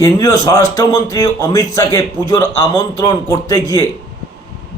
কেন্দ্রীয় স্বরাষ্ট্রমন্ত্রী অমিত শাহকে পুজোর আমন্ত্রণ করতে গিয়ে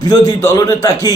বিরোধী দলনেতা কি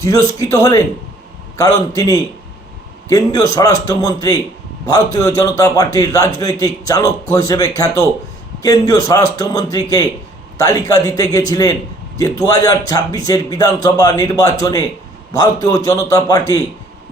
তিরস্কৃত হলেন? কারণ তিনি কেন্দ্রীয় স্বরাষ্ট্রমন্ত্রী, ভারতীয় জনতা পার্টির রাজনৈতিক চাণক্য হিসেবে খ্যাত। কেন্দ্রীয় স্বরাষ্ট্রমন্ত্রীকে তালিকা দিতে গেছিলেন যে দু হাজার ছাব্বিশের বিধানসভা নির্বাচনে ভারতীয় জনতা পার্টি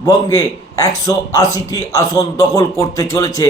বঙ্গে একশো আশিটি আসন দখল করতে চলেছে।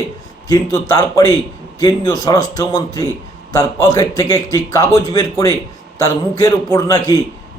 কিন্তু তারপরেই কেন্দ্রীয় স্বরাষ্ট্রমন্ত্রী তার পকেট থেকে একটি কাগজ বের করে তার মুখের উপর নাকি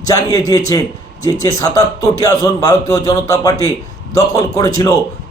জানিয়ে দিয়েছেন যে যে সাতাত্তরটি আসন ভারতীয় জনতা পার্টি দখল করেছিল,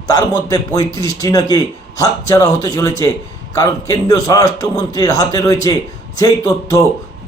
তার মধ্যে পঁয়ত্রিশটি নাকি হাতছাড়া হতে চলেছে। কারণ কেন্দ্রীয় স্বরাষ্ট্রমন্ত্রীর হাতে রয়েছে সেই তথ্য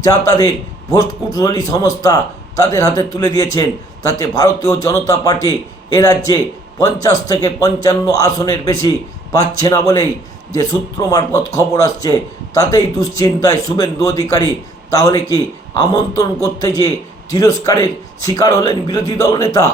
যা তাদের ভোট কুটলি সংস্থা তাদের হাতে তুলে দিয়েছেন। তাতে ভারতীয় জনতা পার্টি এ রাজ্যে পঞ্চাশ থেকে পঞ্চান্ন আসনের বেশি পাচ্ছে না বলেই যে সূত্র মারফত খবর আসছে, তাতেই দুশ্চিন্তায় শুভেন্দু অধিকারী তাহলে কি আমন্ত্রণ করতে যে তিরস্কারের শিকার হলেন বিরোধী দলনেতা?